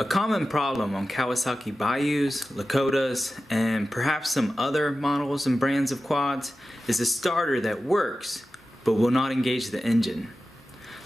A common problem on Kawasaki Bayous, Lakotas, and perhaps some other models and brands of quads is a starter that works but will not engage the engine.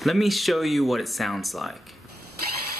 Let me show you what it sounds like.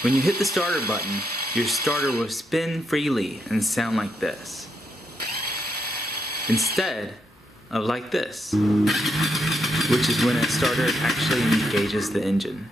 When you hit the starter button, your starter will spin freely and sound like this. Instead of like this, which is when a starter actually engages the engine.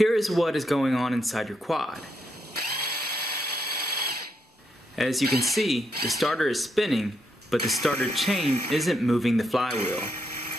Here is what is going on inside your quad. As you can see, the starter is spinning, but the starter chain isn't moving the flywheel.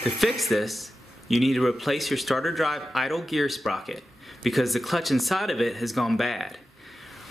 To fix this, you need to replace your starter drive idle gear sprocket because the clutch inside of it has gone bad.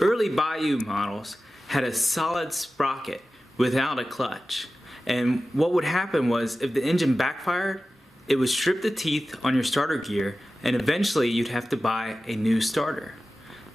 Early Bayou models had a solid sprocket without a clutch. And what would happen was if the engine backfired, it would strip the teeth on your starter gear and eventually you'd have to buy a new starter.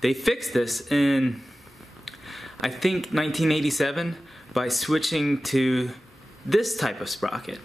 They fixed this in, I think, 1987 by switching to this type of sprocket,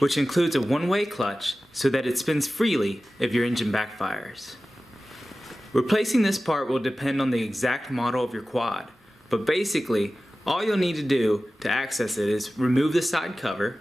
which includes a one-way clutch so that it spins freely if your engine backfires. Replacing this part will depend on the exact model of your quad, but basically, all you'll need to do to access it is remove the side cover,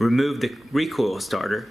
remove the recoil starter,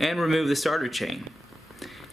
and remove the starter chain.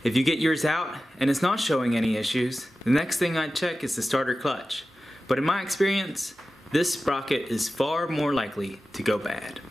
If you get yours out and it's not showing any issues, the next thing I'd check is the starter clutch. But in my experience, this sprocket is far more likely to go bad.